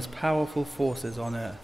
most powerful forces on Earth.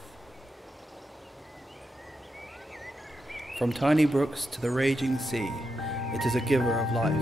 From tiny brooks to the raging sea, it is a giver of life.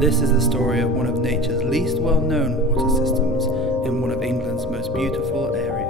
This is the story of one of nature's least well known water systems in one of England's most beautiful areas.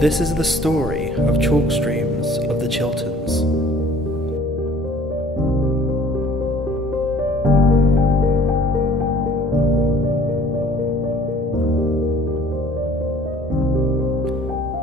This is the story of chalk streams of the Chilterns.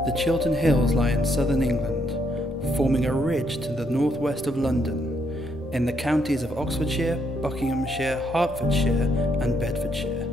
The Chiltern Hills lie in southern England, forming a ridge to the northwest of London, in the counties of Oxfordshire, Buckinghamshire, Hertfordshire, and Bedfordshire,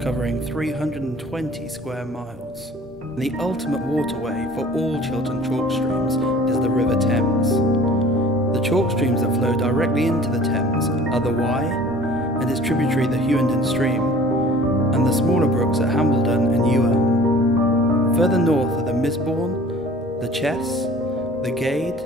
covering 320 square miles. The ultimate waterway for all Chiltern chalk streams is the River Thames. The chalk streams that flow directly into the Thames are the Wye and its tributary the Hughenden Stream, and the smaller brooks at Hambleden and Ewer. Further north are the Misbourne, the Chess, the Gade,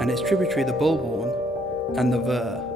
and its tributary the Bulbourne, and the Ver.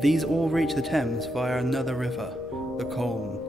These all reach the Thames via another river, the Colne.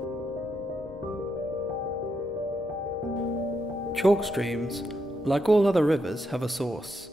Chalk streams, like all other rivers, have a source,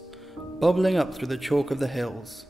bubbling up through the chalk of the hills.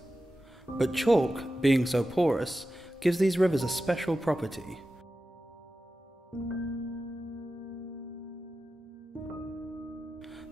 But chalk, being so porous, gives these rivers a special property.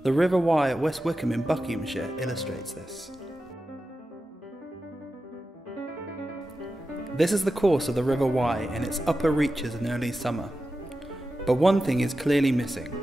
The River Wye at West Wycombe in Buckinghamshire illustrates this. This is the course of the River Wye in its upper reaches in early summer. But one thing is clearly missing.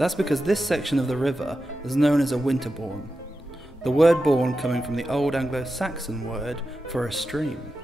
That's because this section of the river is known as a winterbourne, the word bourne coming from the Old Anglo Saxon word for a stream.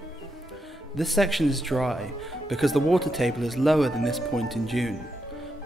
This section is dry because the water table is lower than this point in June,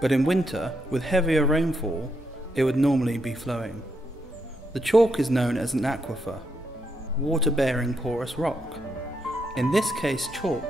but in winter, with heavier rainfall, it would normally be flowing. The chalk is known as an aquifer, water bearing porous rock. In this case, chalk.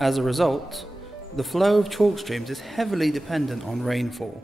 As a result, the flow of chalk streams is heavily dependent on rainfall,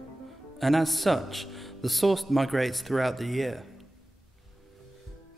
and as such, the source migrates throughout the year.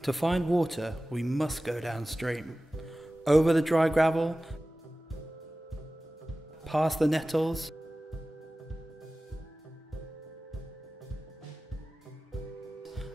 To find water, we must go downstream, over the dry gravel, past the nettles,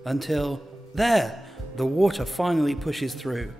until there, the water finally pushes through.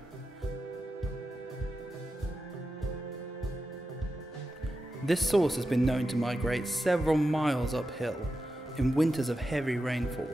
This source has been known to migrate several miles uphill in winters of heavy rainfall.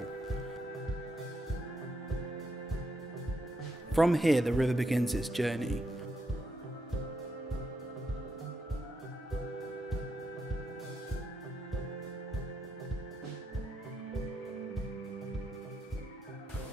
From here, the river begins its journey.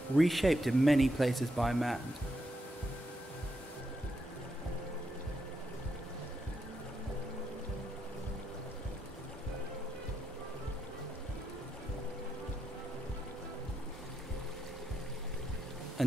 reshaped in many places by man.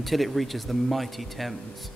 Until it reaches the mighty Thames.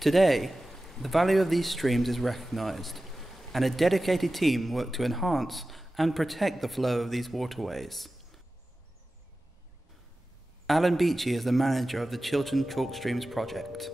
Today, the value of these streams is recognised, and a dedicated team work to enhance and protect the flow of these waterways. Allen Beechey is the manager of the Chiltern Chalk Streams project.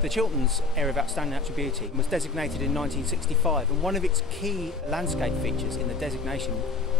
The Chilterns Area of Outstanding Natural Beauty was designated in 1965 and one of its key landscape features in the designation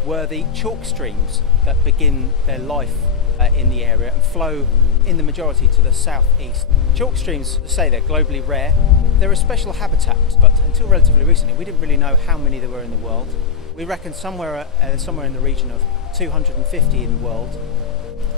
were the chalk streams that begin their life uh, in the area and flow in the majority to the southeast. Chalk streams, say they're globally rare, they're a special habitat, but until relatively recently we didn't really know how many there were in the world. We reckon somewhere, uh, somewhere in the region of 250 in the world,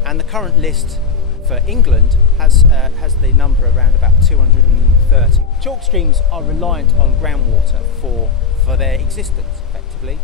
and the current list for England has, uh, has the number around about 230. Chalk streams are reliant on groundwater for, for their existence effectively.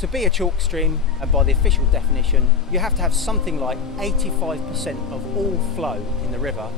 To be a chalk stream, and by the official definition, you have to have something like 85% of all flow in the river,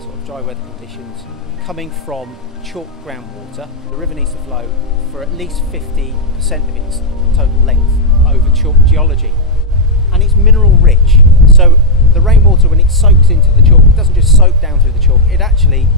sort of dry weather conditions, coming from chalk groundwater. The river needs to flow for at least 50% of its total length over chalk geology. And it's mineral rich. So the rainwater, when it soaks into the chalk, doesn't just soak down through the chalk, it actually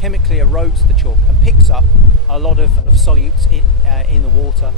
chemically erodes the chalk and picks up a lot of, of solutes in, uh, in the water,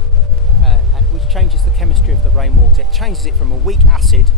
uh, which changes the chemistry of the rainwater. It changes it from a weak acid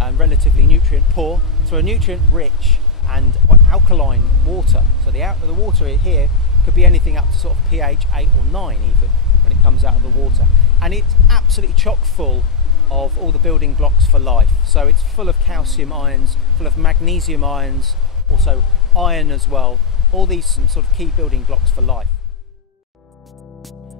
and relatively nutrient poor to a nutrient rich and alkaline water. So the, out, the water here could be anything up to sort of pH 8 or 9 even when it comes out of the water. And it's absolutely chock full of all the building blocks for life. So it's full of calcium ions, full of magnesium ions, also iron as well. All these sort of key building blocks for life.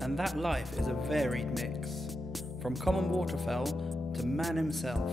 And that life is a varied mix, from common waterfowl to man himself.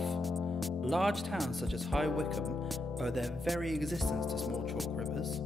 Large towns such as High Wycombe owe their very existence to small chalk rivers,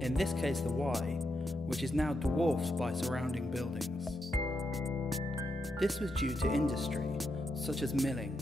in this case the Wye, which is now dwarfed by surrounding buildings. This was due to industry, such as milling.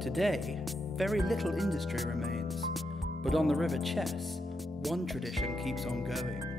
Today, very little industry remains, but on the River Chess, one tradition keeps on going.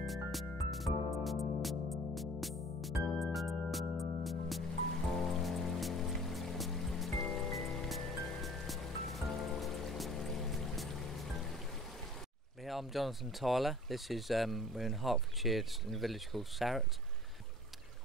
Jonathan Tyler. This is um, we're in Hertfordshire in a village called Sarratt,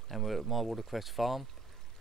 and we're at my Watercress farm.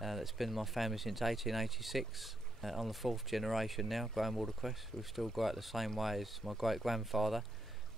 Uh, that's been my family since 1886. Uh, on the fourth generation now, growing watercress. We've still grown it the same way as my great grandfather,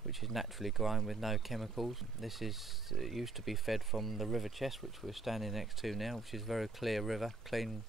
which is naturally grown with no chemicals. This is it used to be fed from the River Chess, which we're standing next to now, which is a very clear river, clean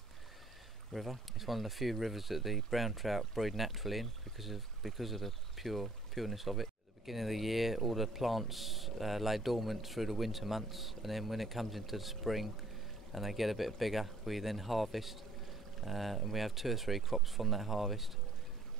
river. It's one of the few rivers that the brown trout breed naturally in because of because of the pure pureness of it beginning of the year, all the plants uh, lay dormant through the winter months, and then when it comes into the spring and they get a bit bigger, we then harvest, uh, and we have two or three crops from that harvest.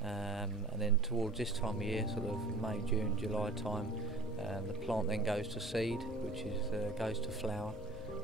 Um, and then towards this time of year, sort of May, June, July time, um, the plant then goes to seed, which is uh, goes to flower.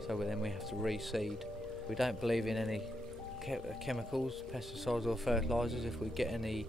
So then we have to reseed. We don't believe in any chemicals, pesticides or fertilisers. If we get any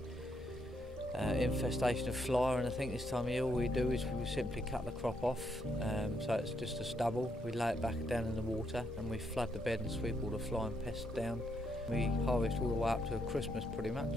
uh, infestation of fly and I think this time of year all we do is we simply cut the crop off. Um, so it's just a stubble. We lay it back down in the water and we flood the bed and sweep all the fly and pests down. We harvest all the way up to Christmas pretty much.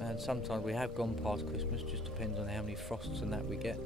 And sometimes we have gone past Christmas just depends on how many frosts and that we get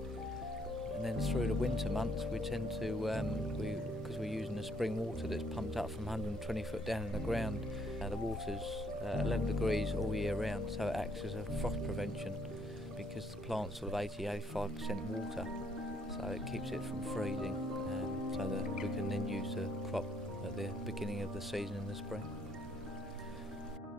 and then through the winter months we tend to um, we because we're using the spring water that's pumped up from 120 foot down in the ground uh, the water's uh, 11 degrees all year round so it acts as a frost prevention because the plant's sort of 80-85% water so it keeps it from freezing um, so that we can then use the crop at the beginning of the season in the spring.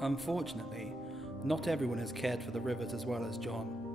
Unfortunately, not everyone has cared for the rivers as well as John.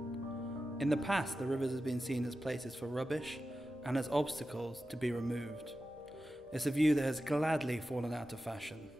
In the past, the rivers have been seen as places for rubbish and as obstacles to be removed. It's a view that has gladly fallen out of fashion.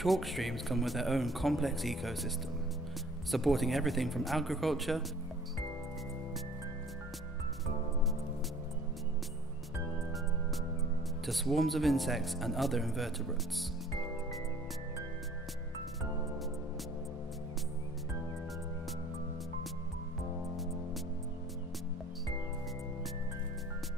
Chalk streams come with their own complex ecosystem, supporting everything from agriculture to swarms of insects and other invertebrates.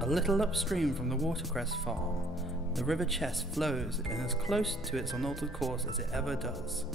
A little upstream from the watercress farm, the River Chess flows in as close to its unaltered course as it ever does,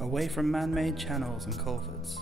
away from man-made channels and culverts.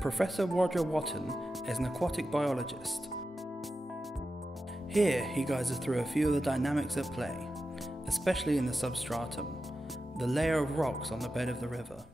Professor Roger Wotton is an aquatic biologist. Here he guides us through a few of the dynamics at play, especially in the substratum, the layer of rocks on the bed of the river.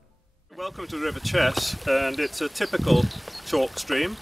Welcome to the River Chess and it's a typical chalk stream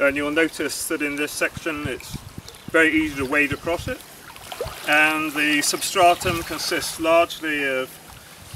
and you'll notice that in this section it's very easy to wade across it. And the substratum consists largely of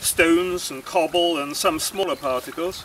stones and cobble and some smaller particles.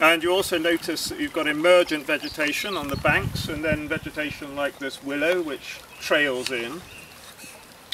And you also notice that you've got emergent vegetation on the banks and then vegetation like this willow which trails in.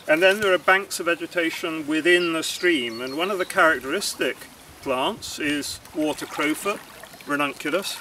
And then there are banks of vegetation within the stream, and one of the characteristic plants is water crowfoot, ranunculus.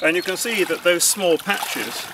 And you can see that those small patches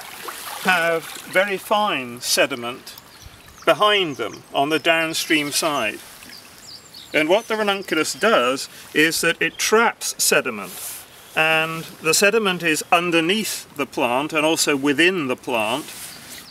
have very fine sediment behind them on the downstream side. And what the ranunculus does is that it traps sediment. And the sediment is underneath the plant and also within the plant.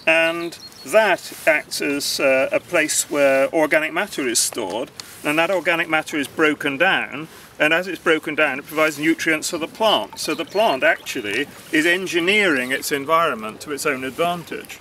And that acts as uh, a place where organic matter is stored. And that organic matter is broken down and as it's broken down it provides nutrients for the plant so the plant actually is engineering its environment to its own advantage.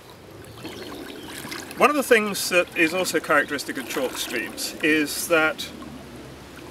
One of the things that is also characteristic of chalk streams is that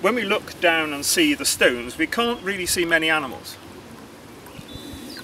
when we look down and see the stones we can't really see many animals.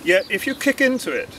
Yet if you kick into it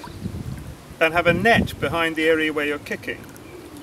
and have a net behind the area where you're kicking,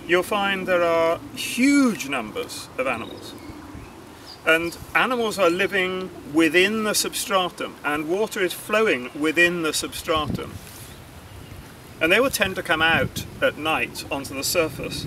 you'll find there are huge numbers of animals. And animals are living within the substratum, and water is flowing within the substratum. And they will tend to come out at night onto the surface,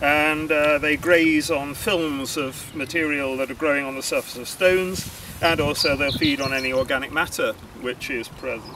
and uh, they graze on films of material that are growing on the surface of stones, and also they'll feed on any organic matter which is present.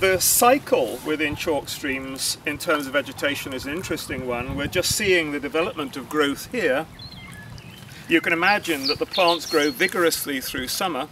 The cycle within chalk streams in terms of vegetation is an interesting one. We're just seeing the development of growth here. You can imagine that the plants grow vigorously through summer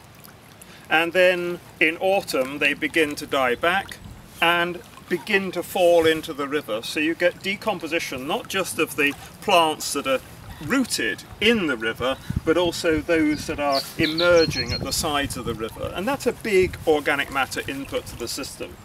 and then in autumn they begin to die back and begin to fall into the river. So you get decomposition not just of the plants that are rooted in the river, but also those that are emerging at the sides of the river. And that's a big organic matter input to the system.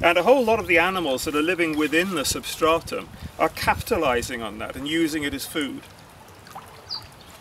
And a whole lot of the animals that are living within the substratum are capitalizing on that and using it as food.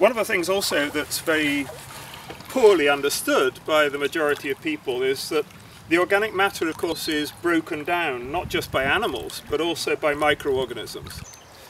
One of the things also that's very poorly understood by the majority of people is that the organic matter, of course, is broken down not just by animals, but also by microorganisms.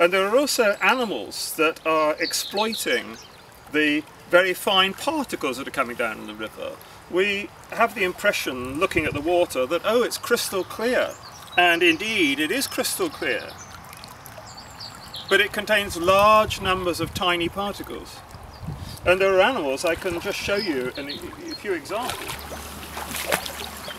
And there are also animals that are exploiting the very fine particles that are coming down in the river. We have the impression, looking at the water, that oh, it's crystal clear. And indeed, it is crystal clear. But it contains large numbers of tiny particles. And there are animals, I can just show you a few examples.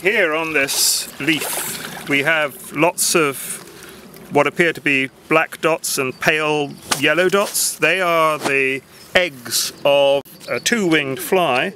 Here on this leaf we have lots of what appear to be black dots and pale yellow dots. They are the eggs of a two-winged fly.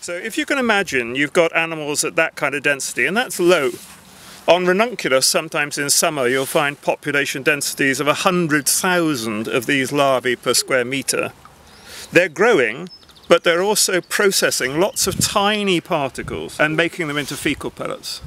So if you can imagine you've got animals at that kind of density, and that's low. On ranunculus, sometimes in summer, you'll find population densities of 100,000 of these larvae per square metre. They're growing but they're also processing lots of tiny particles and making them into fecal pellets.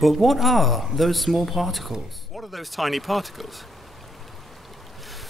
But what are those small particles? What are those tiny particles?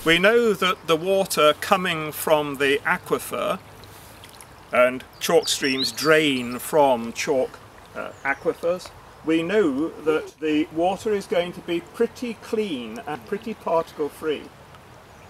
We know that the water coming from the aquifer and chalk streams drain from chalk uh, aquifers. We know that the water is going to be pretty clean and pretty particle free.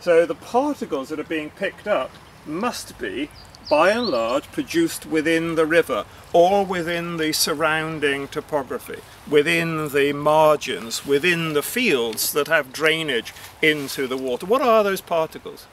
So the particles that are being picked up must be by and large produced within the river or within the surrounding topography, within the margins, within the fields that have drainage into the water. What are those particles?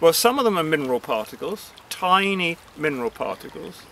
Well, some of them are mineral particles, tiny mineral particles,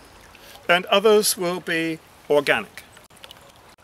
and others will be organic.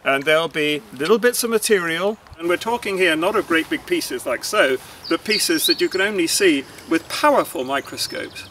And there'll be little bits of material, and we're talking here not of great big pieces like so, but pieces that you can only see with powerful microscopes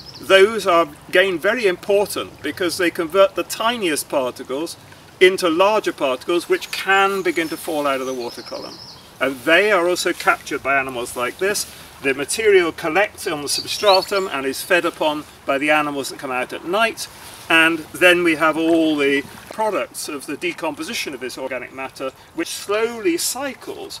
those are again very important because they convert the tiniest particles into larger particles which can begin to fall out of the water column. And they are also captured by animals like this. The material collects on the substratum and is fed upon by the animals that come out at night. And then we have all the products of the decomposition of this organic matter which slowly cycles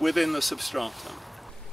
within the substratum.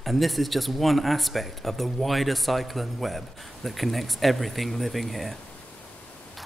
And this is just one aspect of the wider cyclone web that connects everything living here.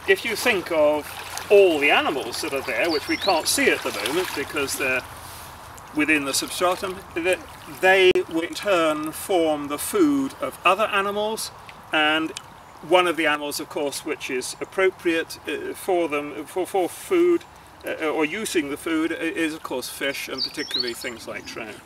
If you think of all the animals that are there, which we can't see at the moment because they're within the substratum, that they will in turn form the food of other animals and one of the animals of course which is appropriate uh, for them for, for food uh, or using the food is of course fish and particularly things like trout.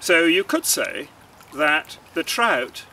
So you could say that the trout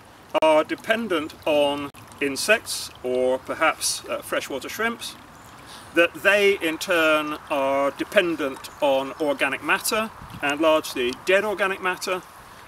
are dependent on insects or perhaps uh, freshwater shrimps, that they in turn are dependent on organic matter and largely dead organic matter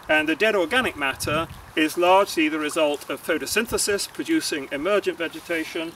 and the dead organic matter is largely the result of photosynthesis producing emergent vegetation,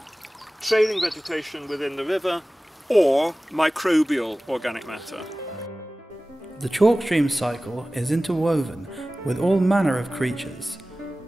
trailing vegetation within the river or microbial organic matter. The chalk stream cycle is interwoven with all manner of creatures,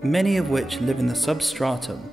many of which live in the substratum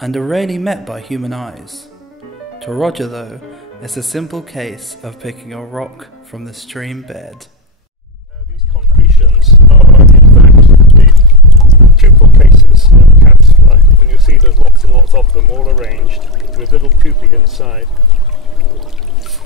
and are rarely met by human eyes. To Roger, though, it's a simple case of picking a rock from the stream bed. Uh, these concretions are in fact the pupal cases of caddisfly, and you'll see there's lots and lots of them all arranged with little pupae inside.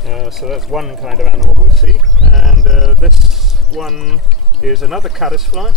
Uh, so that's one kind of animal we'll see, and uh, this one is another caddisfly.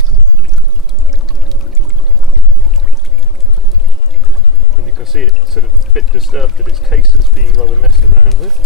And you can see it sort of a bit disturbed that its case is being rather messed around with.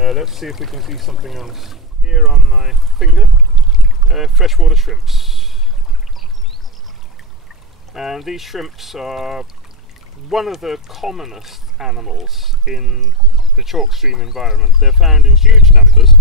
Uh, let's see if we can see something else. Here on my finger, uh, freshwater shrimps. And these shrimps are one of the commonest animals in the chalk stream environment. They're found in huge numbers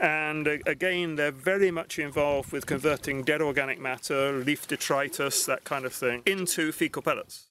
and again they're very much involved with converting dead organic matter, leaf detritus, that kind of thing, into fecal pellets.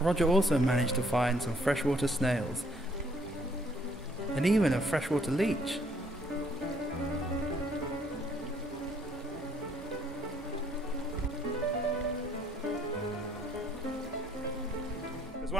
Roger also managed to find some freshwater snails and even a freshwater leech.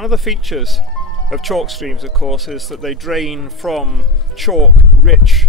One of the features of chalk streams, of course, is that they drain from chalk rich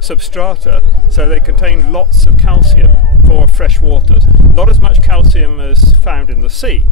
substrata, so they contain lots of calcium for fresh waters. Not as much calcium as found in the sea,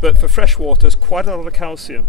but for fresh waters, quite a lot of calcium.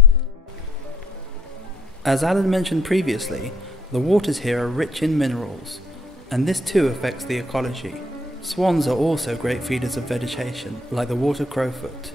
As Alan mentioned previously, the waters here are rich in minerals, and this too affects the ecology. Swans are also great feeders of vegetation, like the water crowfoot.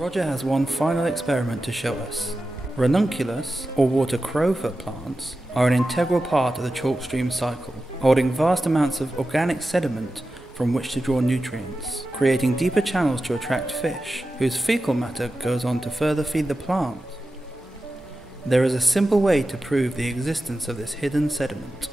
Roger has one final experiment to show us. Ranunculus, or water crowfoot plants, are an integral part of the chalk stream cycle, holding vast amounts of organic sediment from which to draw nutrients, creating deeper channels to attract fish, whose fecal matter goes on to further feed the plant. There is a simple way to prove the existence of this hidden sediment.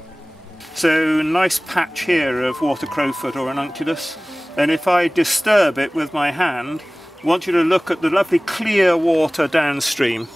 So nice patch here of water crowfoot or ranunculus, and if I disturb it with my hand, I want you to look at the lovely clear water downstream.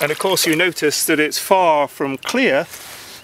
And of course you notice that it's far from clear.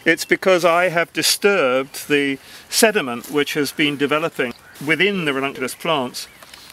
It's because I have disturbed the sediment which has been developing within the ranunculus plants,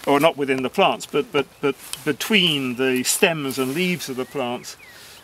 or not within the plants, but, but, but between the stems and leaves of the plants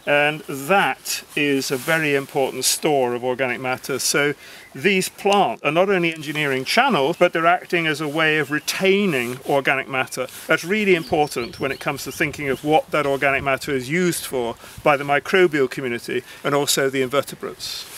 and that is a very important store of organic matter. So these plants are not only engineering channels, but they're acting as a way of retaining organic matter. That's really important when it comes to thinking of what that organic matter is used for by the microbial community and also the invertebrates.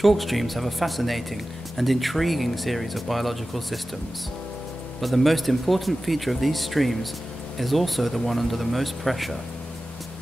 Chalk streams have a fascinating and intriguing series of biological systems, but the most important feature of these streams is also the one under the most pressure,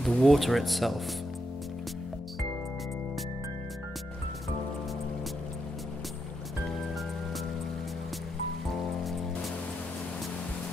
the water itself.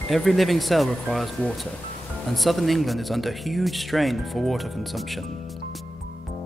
Every living cell requires water, and southern England is under huge strain for water consumption.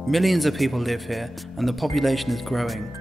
Millions of people live here, and the population is growing.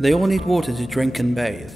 They all need water to drink and bathe,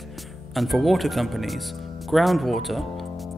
and for water companies, groundwater,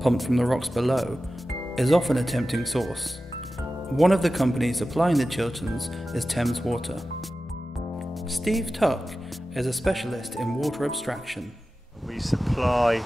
pumped from the rocks below, is often a tempting source. One of the companies supplying the Chilterns is Thames Water. Steve Tuck is a specialist in water abstraction. We supply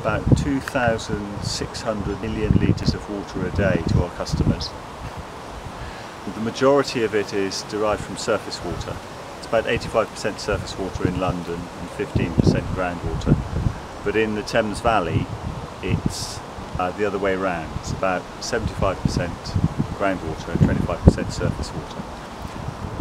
about 2,600 million litres of water a day to our customers. The majority of it is derived from surface water. It's about 85% surface water in London and 15% groundwater. but in the Thames Valley, it's uh, the other way around. It's about 75% groundwater and 25% surface water.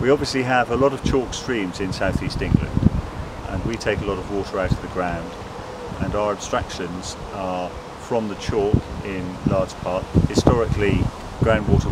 We obviously have a lot of chalk streams in southeast England, and we take a lot of water out of the ground, and our abstractions are from the chalk in large part. Historically, groundwater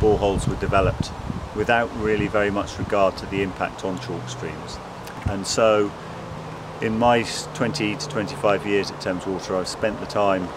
boreholes were developed without really very much regard to the impact on chalk streams. And so in my 20 to 25 years at Thames Water, I've spent the time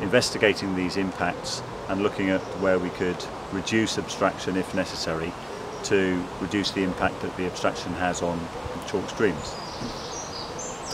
investigating these impacts and looking at where we could reduce abstraction if necessary to reduce the impact that the abstraction has on chalk streams.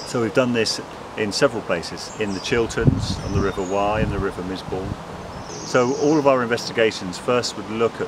So we've done this in several places, in the Chilterns, on the River Wye and the River Misbourne. So all of our investigations first would look at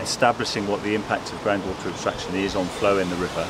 establishing what the impact of groundwater abstraction is on flow in the river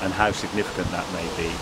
and how significant that may be,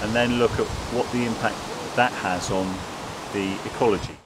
and then look at what the impact that has on the ecology.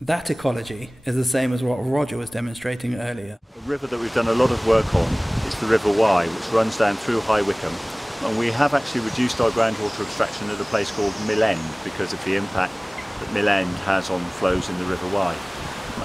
That ecology is the same as what Roger was demonstrating earlier. The river that we've done a lot of work on is the River Wye, which runs down through High Wycombe, and we have actually reduced our groundwater abstraction at a place called Mill End because of the impact that Mill End has on flows in the River Wye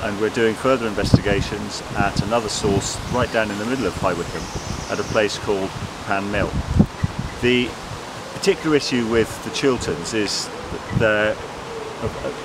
and we're doing further investigations at another source right down in the middle of High Wycombe at a place called Pann Mill. The particular issue with the Chilterns is that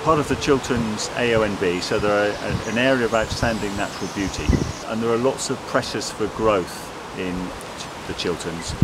part of the Chilterns AONB, so they're an area of outstanding natural beauty, and there are lots of pressures for growth in the Chilterns.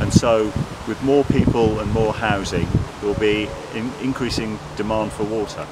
And so, with more people and more housing, there will be in increasing demand for water.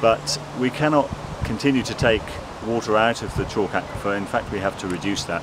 But we cannot continue to take water out of the chalk aquifer. In fact, we have to reduce that.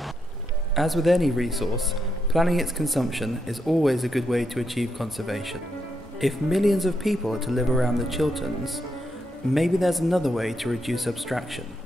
As with any resource, planning its consumption is always a good way to achieve conservation. If millions of people are to live around the Chilterns, maybe there's another way to reduce abstraction.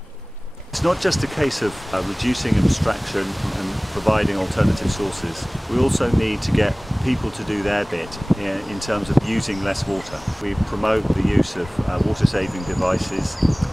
It's not just a case of uh, reducing abstraction and providing alternative sources. We also need to get people to do their bit in, in terms of using less water. We promote the use of uh, water saving devices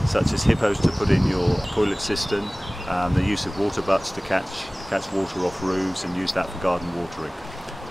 such as hippos to put in your toilet cistern, um, the use of water butts to catch, catch water off roofs and use that for garden watering.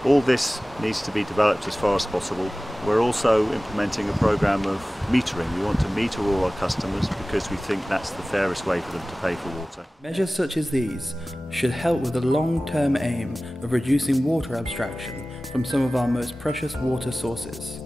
All this needs to be developed as far as possible. We're also implementing a program of metering. We want to meter all our customers because we think that's the fairest way for them to pay for water. Measures such as these should help with the long-term aim of reducing water abstraction from some of our most precious water sources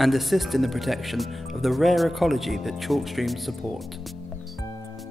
and assist in the protection of the rare ecology that chalk streams support.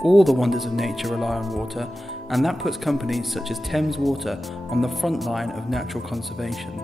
All the wonders of nature rely on water and that puts companies such as Thames Water on the front line of natural conservation.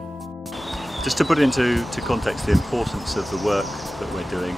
Just to put into to context the importance of the work that we're doing,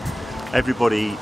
everybody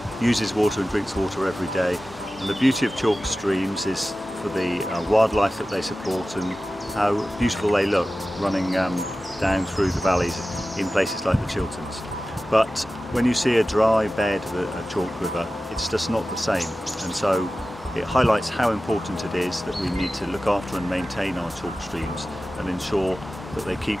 uses water and drinks water every day and the beauty of chalk streams is for the uh, wildlife that they support and how beautiful they look running um, down through the valleys in places like the Chilterns. But when you see a dry bed of a, a chalk river, it's just not the same. And so it highlights how important it is that we need to look after and maintain our chalk streams and ensure that they keep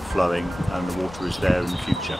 flowing and the water is there in the future.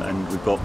And we've got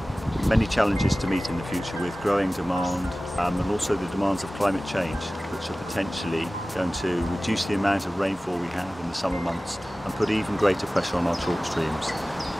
many challenges to meet in the future with growing demand um, and also the demands of climate change, which are potentially going to reduce the amount of rainfall we have in the summer months and put even greater pressure on our chalk streams.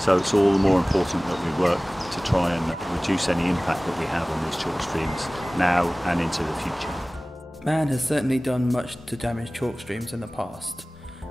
So it's all the more important that we work to try and reduce any impact that we have on these chalk streams now and into the future. Man has certainly done much to damage chalk streams in the past,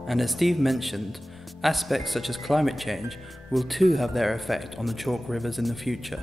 and as Steve mentioned, aspects such as climate change will too have their effect on the chalk rivers in the future.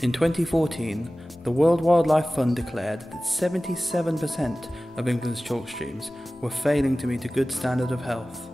In 2014, the World Wildlife Fund declared that 77% of England's chalk streams were failing to meet a good standard of health.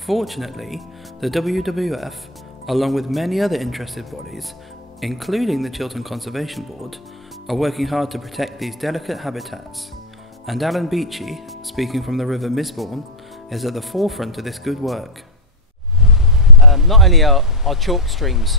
Fortunately, the WWF, along with many other interested bodies, including the Chiltern Conservation Board, are working hard to protect these delicate habitats, and Allen Beechey, speaking from the River Misbourne, is at the forefront of this good work. Um, not only are, are chalk streams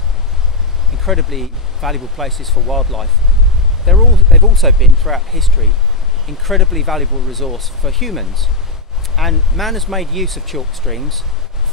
incredibly valuable places for wildlife, they're all, they've also been throughout history incredibly valuable resource for humans. And man has made use of chalk streams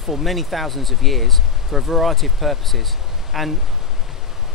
for many thousands of years for a variety of purposes. And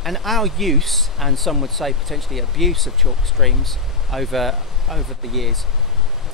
and our use, and some would say potentially abuse of chalk streams over, over the years,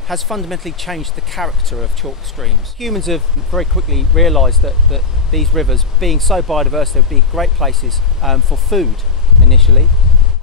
has fundamentally changed the character of chalk streams. Humans have very quickly realised that, that these rivers, being so biodiverse, they would be great places um, for food initially.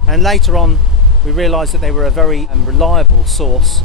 And later on, we realised that they were a very um, reliable source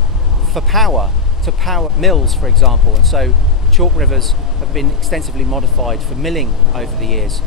for power, to power mills, for example. And so chalk rivers have been extensively modified for milling over the years.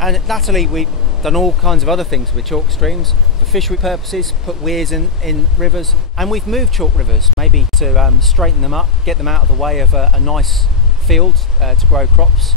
And latterly, we've done all kinds of other things with chalk streams for fishery purposes, put weirs in, in rivers, and we've moved chalk rivers maybe to um, straighten them up, get them out of the way of a, a nice field uh, to grow crops,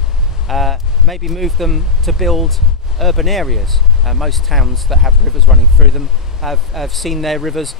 uh, maybe move them to build urban areas. Uh, most towns that have rivers running through them have, have seen their rivers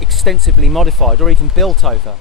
extensively modified or even built over.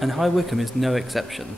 And High Wycombe is no exception.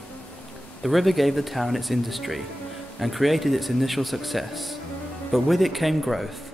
The river gave the town its industry and created its initial success, but with it came growth.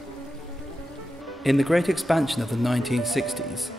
In the great expansion of the 1960s,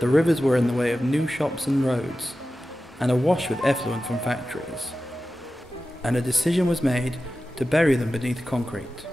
the rivers were in the way of new shops and roads, and awash with effluent from factories. And a decision was made to bury them beneath concrete.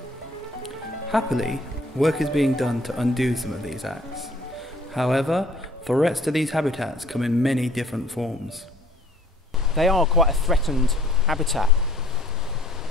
Happily, work is being done to undo some of these acts. However, threats to these habitats come in many different forms. They are quite a threatened habitat.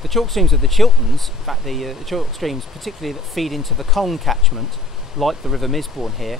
The chalk streams of the Chilterns, in fact the, uh, the chalk streams particularly that feed into the Colne catchment, like the River Misbourne here,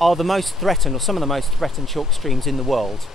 are the most threatened or some of the most threatened chalk streams in the world.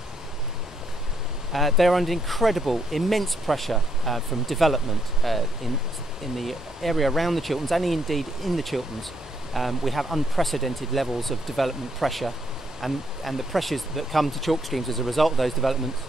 Uh, they're under incredible, immense pressure uh, from development uh, in, in the area around the Chilterns and indeed in the Chilterns. Um, we have unprecedented levels of development pressure and, and the pressures that come to chalk streams as a result of those developments,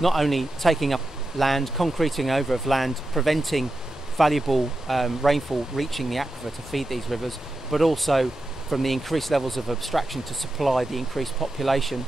not only taking up land, concreting over of land, preventing valuable um, rainfall reaching the aquifer to feed these rivers, but also from the increased levels of abstraction to supply the increased population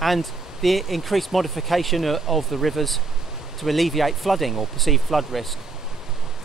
and the increased modification of the rivers to alleviate flooding or perceived flood risk.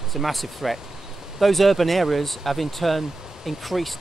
It's a massive threat. Those urban areas have in turn increased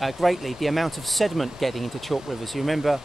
uh, greatly the amount of sediment getting into chalk rivers. You remember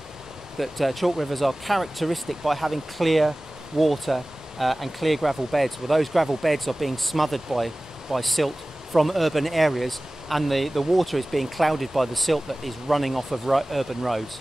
that uh, chalk rivers are characteristic by having clear water uh, and clear gravel beds. Well, those gravel beds are being smothered by, by silt from urban areas and the, the water is being clouded by the silt that is running off of ro- urban roads.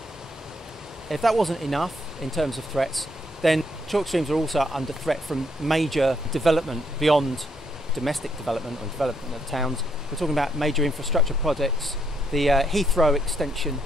If that wasn't enough in terms of threats, then chalk streams are also under threat from major development beyond domestic development or development of towns. We're talking about major infrastructure projects, the uh, Heathrow extension,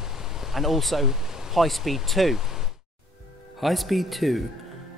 and also High Speed 2. High Speed 2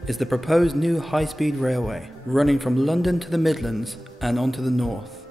is the proposed new high speed railway running from London to the Midlands and on to the north.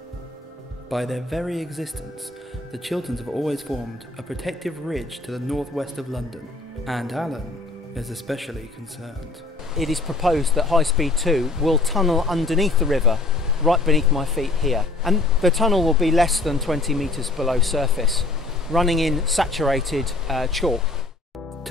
By their very existence, the Chilterns have always formed a protective ridge to the northwest of London, and Alan is especially concerned. It is proposed that High Speed 2 will tunnel underneath the river, right beneath my feet here. And the tunnel will be less than 20 metres below surface, running in saturated uh, chalk.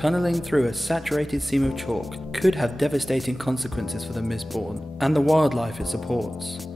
Tunnelling through a saturated seam of chalk could have devastating consequences for the Misbourne and the wildlife it supports.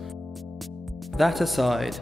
That aside,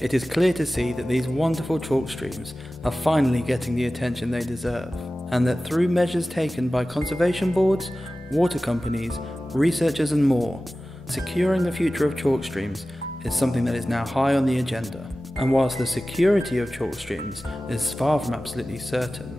it is clear to see that these wonderful chalk streams are finally getting the attention they deserve, and that through measures taken by conservation boards, water companies, researchers, and more, securing the future of chalk streams is something that is now high on the agenda. And whilst the security of chalk streams is far from absolutely certain,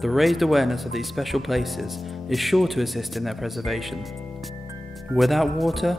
the raised awareness of these special places is sure to assist in their preservation. Without water,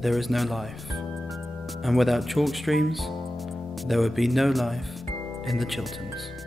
there is no life and without chalk streams, there would be no life in the Chilterns.